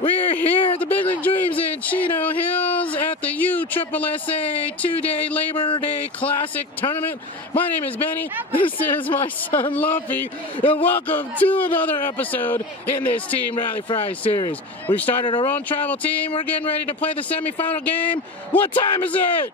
We're here at the Big League Dreams in Chino Hills at the USSSA two-day Labor Day Classic Tournament. My name is Benny. This is my son Lumpy, and welcome to another episode in this Team Rally Fry series. We've started our own travel team. We're getting ready to play the semifinal game. What time is it?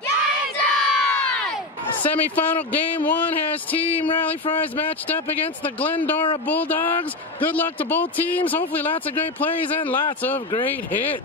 Semifinal game one has Team Rally Fries matched up against the Glendora Bulldogs. Good luck to both teams. Hopefully, lots of great plays and lots of great hits.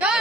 Rally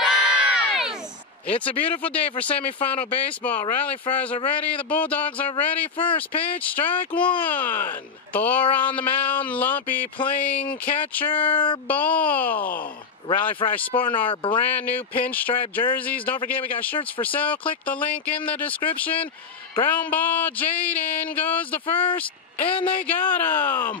Fries! It's a beautiful day for semifinal baseball. Rally Fries are ready. The Bulldogs are ready. First pitch, strike one. Thor on the mound, Lumpy playing catcher, ball. Rally Fries sporting our brand new pinstripe jerseys. Don't forget we got shirts for sale. Click the link in the description. Ground ball, Jaden goes the first, and they got him.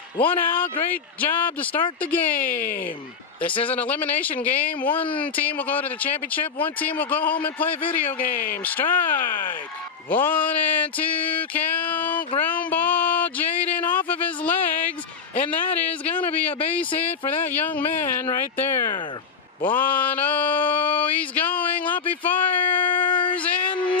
One out. Great job to start the game. This is an elimination game. One team will go to the championship. One team will go home and play video games. Strike. One and two count. Ground ball. Jaden off of his legs. And that is going to be a base hit for that young man right there. 1 0. He's going. Lumpy fires. And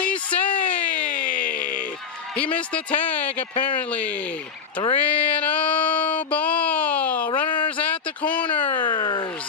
he's safe. He missed the tag, apparently. 3 0 ball. Runners at the corners.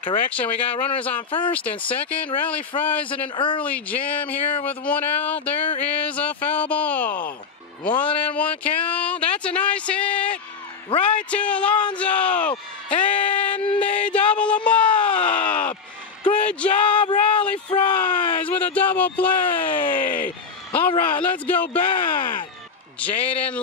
Correction, we got runners on first and second. Rally Fries in an early jam here with one out. There is a foul ball. One and one count. That's a nice hit. Right to Alonzo. And they double him up. Great job, Rally Fries, with a double play. All right, let's go back. Jaden,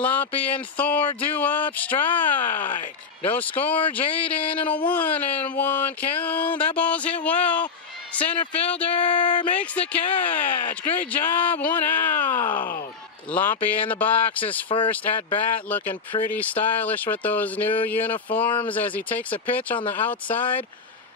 Lumpy, and Thor do up strike. No score, Jaden in a one and one count. That ball's hit well. Center fielder makes the catch. Great job, one out. Lumpy in the box, his first at bat, looking pretty stylish with those new uniforms as he takes a pitch on the outside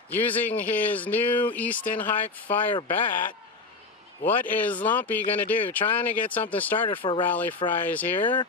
using his new Easton Hype Fire bat. What is Lumpy going to do? Trying to get something started for Rally Fries here.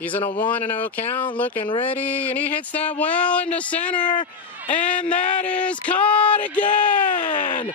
He's in a 1 and 0 count, looking ready, and he hits that well into center, and that is caught again.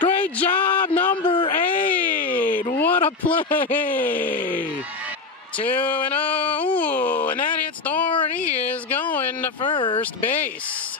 Great job, number eight. What a play. 2 and 0. Ooh, and that hits Thor, and he is going to first base.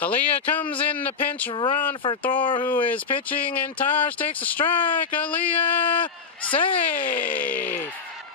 Aaliyah comes in the pinch run for Thor, who is pitching, and Taj takes a strike. Aaliyah safe.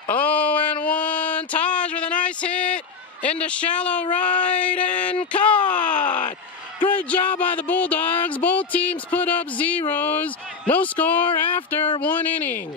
Oh, and one. Taj with a nice hit into shallow right and caught. Great job by the Bulldogs. Both teams put up zeros. No score after one inning.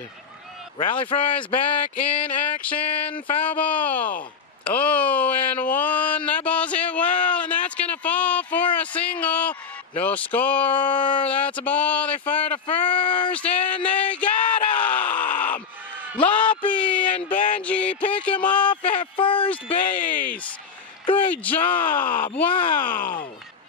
Rally Fries back in action. Foul ball. Oh, and one. That ball's hit well, and that's going to fall for a single. No score. That's a ball. They fired a first, and they got him. Lumpy and Benji pick him off at first base. Great job. Wow.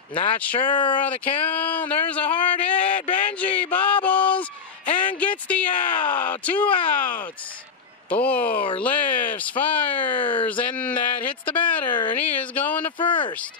Not sure of the count. There's a hard hit. Benji bobbles and gets the out. Two outs. Thor lifts, fires, and that hits the batter, and he is going to first.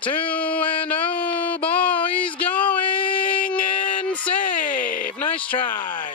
Two and oh, ball, he's going and save. Nice try.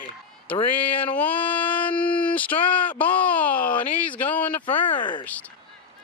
Three and one, strike ball, and he's going to first.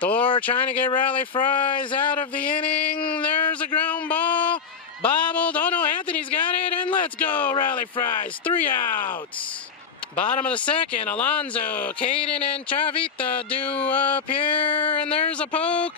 Thor trying to get Rally Fries out of the inning. There's a ground ball. Bobbled. Oh no, Anthony's got it, and let's go, Rally Fries. Three outs. Bottom of the second, Alonzo, Caden, and Chavita do appear, and there's a poke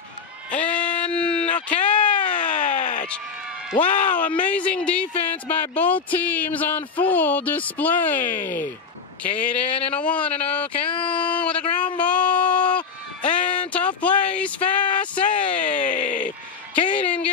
and a catch. Wow, amazing defense by both teams on full display. Caden in a 1 and 0 count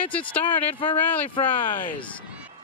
gets it started for Rally Fries.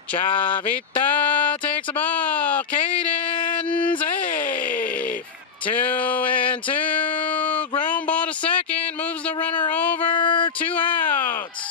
Chavita takes a ball. Caden safe. Two and two. Ground ball to second. Moves the runner over. Two outs.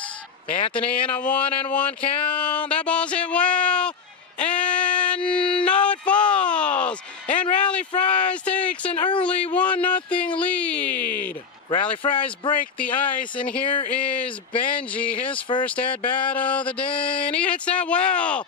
Anthony in a one and one count. That ball's hit well. And no, it falls. And Rally Fries takes an early 1 0 lead. Rally Fries break the ice, and here is Benji, his first at bat of the day, and he hits that well,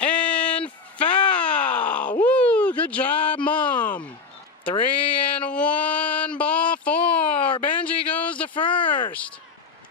and foul. Woo! Good job, Mom. Three and one, ball four. Benji goes to first.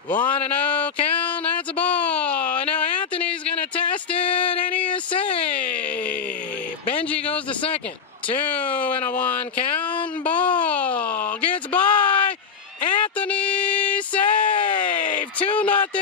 One and oh count, that's a ball. And now Anthony's gonna test it, and he is safe. Benji goes to second. Two and a one count, ball. Gets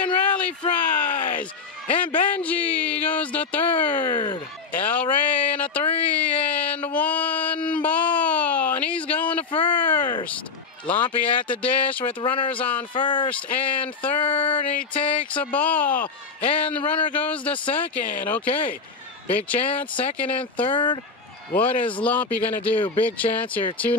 Two rally fries. And Benji goes to third. El Rey in a three and one ball. And he's going to first. Lumpy at the dish with runners on first and third. And he takes a ball. And the runner goes to second. Okay. Big chance, second and third. What is Lumpy going to do? Big chance here. 2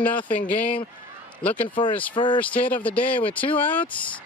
nothing game. Looking for his first hit of the day with two outs.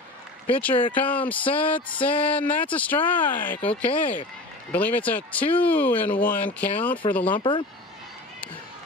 Pitcher comes, sets, and that's a strike. Okay. I believe it's a two and one count for the lumper.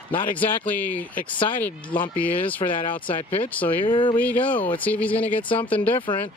Not exactly excited Lumpy is for that outside pitch. So here we go. Let's see if he's going to get something different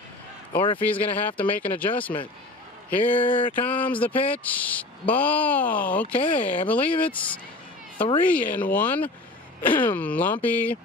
or if he's going to have to make an adjustment. Here comes the pitch. Ball. Okay. I believe it's three and one. Lumpy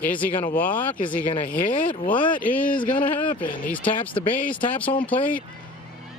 is he going to walk? Is he going to hit? What is going to happen? He taps the base, taps home plate,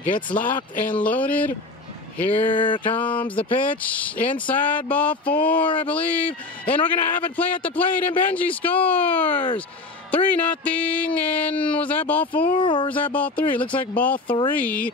gets locked and loaded. Here comes the pitch. Inside ball four, I believe. And we're going to have it play at the plate, and Benji scores. 3 nothing. And was that ball four or was that ball three? Looks like ball three.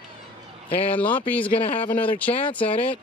And Lumpy's going to have another chance at it.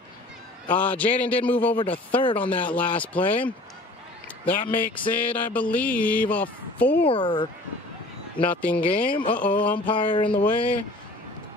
Uh, Jaden did move over to third on that last play. That makes it, I believe, a four nothing game. Uh-oh, umpire in the way.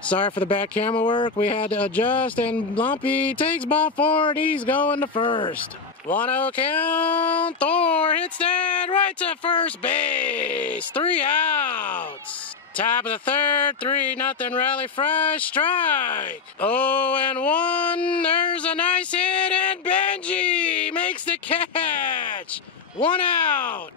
Sorry for the bad camera work. We had to adjust, and Lumpy takes ball forward. He's going to first. 1-0 count. Thor hits that right to first base. Three outs. Top of the third, 3 nothing rally fry strike. Oh, and 1. There's a nice hit, and Benji makes the catch. One out.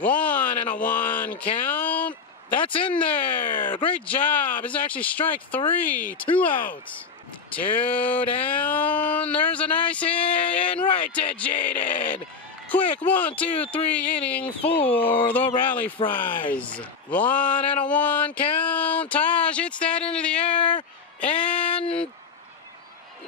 One and a one count. That's in there. Great job. It's actually strike three. Two outs. Two down. There's a nice hit and right to Jaden. Quick one, two, three inning for the Rally Fries. One and a one count. Taj hits that into the air and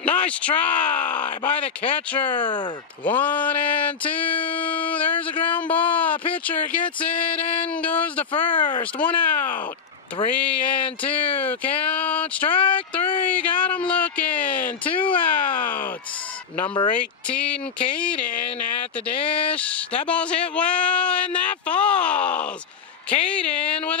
Nice try by the catcher. One and two. There's a ground ball. Pitcher gets it and goes to first. One out. Three and two. Count. Strike three. Got him looking. Two outs. Number 18, Caden at the dish. That ball's hit well and that falls. Caden with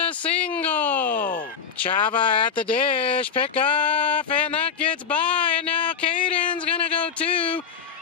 a single. Chava at the dish, pick off, and that gets by, and now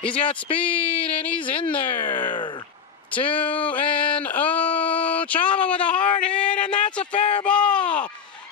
He's got speed, and he's in there. Two and oh, Chava with a hard hit, and that's a fair ball.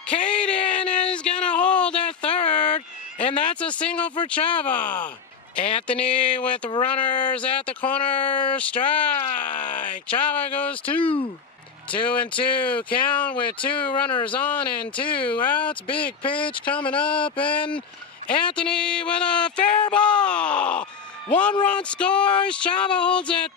Caden is gonna hold at third, and that's a single for Chava. Anthony with runners at the corner, strike. Chava goes two. Two and two count with two runners on and two outs. Big pitch coming up, and Anthony with a fair ball. One run scores. Chava holds at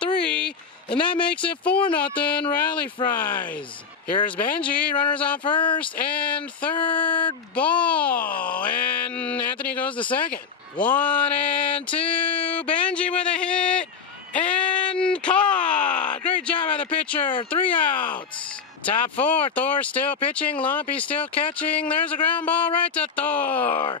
three, and that makes it four nothing. Rally fries. Here's Benji, runners on first and third ball, and Anthony goes to second. One and two. Benji with a hit and caught. Great job by the pitcher. Three outs. Top four. Thor still pitching. Lumpy still catching. There's a ground ball right to Thor.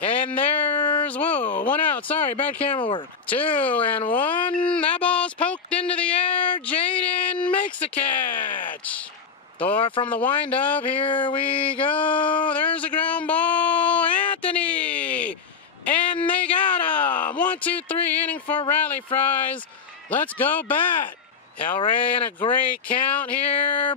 And there's, whoa, one out. Sorry, bad camera work. Two and one. That ball's poked into the air. Jaden makes the catch. Thor from the windup. Here we go. There's a ground ball. Anthony. And they got him. One, two, three inning for Rally Fries. Let's go bat. El Rey in a great count here,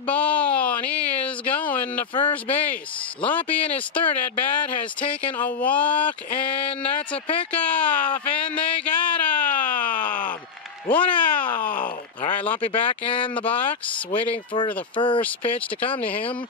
ball, and he is going to first base. Lumpy in his third at bat has taken a walk, and that's a pickoff, and they got him. One out. All right, Lumpy back in the box, waiting for the first pitch to come to him.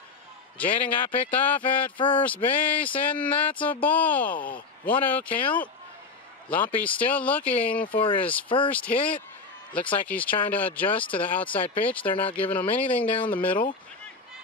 Jaden got picked off at first base, and that's a ball. 1 0 count. Lumpy still looking for his first hit. Looks like he's trying to adjust to the outside pitch. They're not giving him anything down the middle.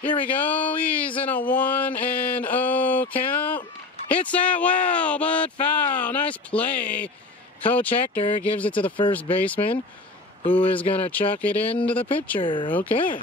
Here we go. He's in a 1 and 0 count. Hits that well, but foul. Nice play. Coach Hector gives it to the first baseman, who is going to chuck it into the pitcher. Okay.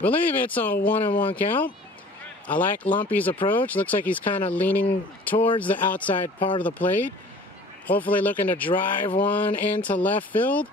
Believe it's a 1 and 1 count. I like Lumpy's approach. Looks like he's kind of leaning towards the outside part of the plate. Hopefully looking to drive one into left field.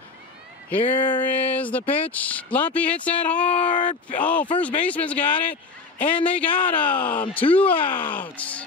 Here is the pitch. Lumpy hits that hard. Oh, first baseman's got it. And they got him. Two outs.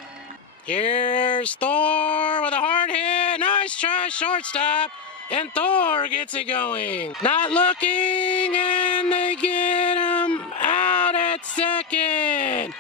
Here's Thor with a hard hit. Nice try, shortstop. And Thor gets it going. Not looking, and they get him out at second.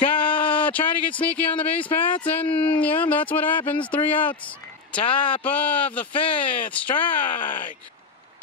Uh, trying to get sneaky on the base paths, and yeah, that's what happens. Three outs. Top of the fifth, strike.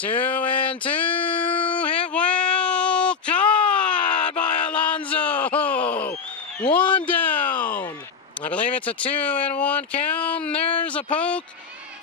Two and two, hit well, caught by Alonso. One down. I believe it's a two and one count. There's a poke,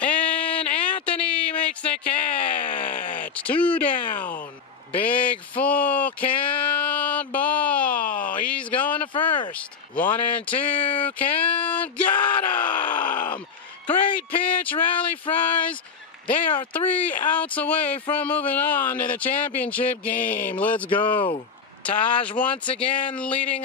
and Anthony makes the catch. Two down. Big full count ball. He's going to first. One and two count. Got him! Great pitch, Rally Fries. They are three outs away from moving on to the championship game. Let's go. Taj once again leading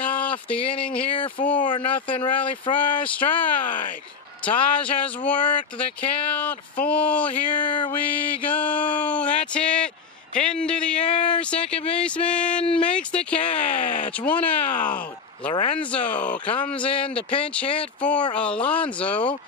off the inning here for nothing Rally Fries strike. Taj has worked the count full. Here we go. That's it. Into the air, second baseman makes the catch. One out. Lorenzo comes in to pinch hit for Alonso.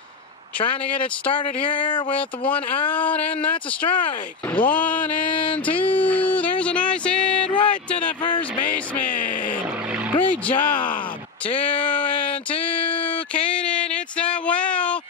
Trying to get it started here with one out, and that's a strike. One and two. There's a nice hit right to the first baseman. Great job. Two and two. Caden hits that well.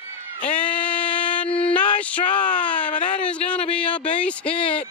And nice try, but that is going to be a base hit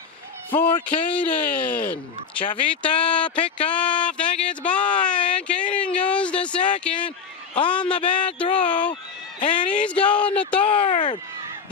for Caden. Chavita pick off, that gets by, and Caden goes to second on the bad throw, and he's going to.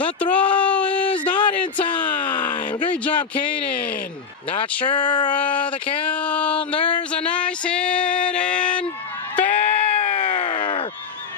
The throw is not in time. Great job, Caden. Not sure uh, the count. There's a nice hit and fair.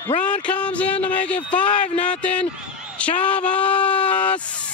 Ron comes in to make it 5 nothing. Chavas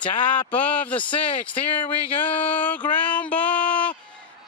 Top of the sixth. Here we go. Ground ball.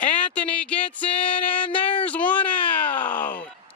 Anthony gets it, and there's out.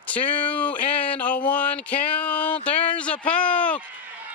Two and a one count. There's a poke.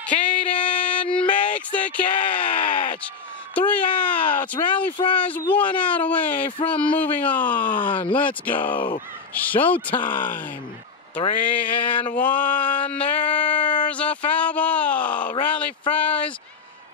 Caden makes the catch. Three outs. Rally Fries one out away from moving on. Let's go. Showtime. Three and one. There's a foul ball. Rally Fries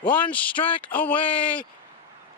one strike away.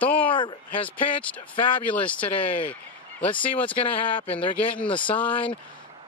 Thor has pitched fabulous today. Let's see what's going to happen. They're getting the sign.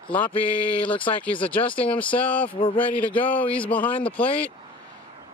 Lumpy looks like he's adjusting himself. We're ready to go. He's behind the plate.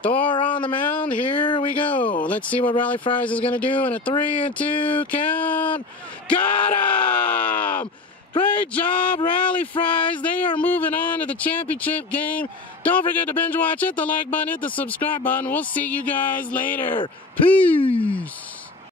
Thor on the mound. Here we go. Let's see what Rally Fries is going to do in a three and two count. Got him! Great job, Rally Fries. They are moving on to the championship game. Don't forget to binge watch, hit the like button, hit the subscribe button. We'll see you guys later. Peace.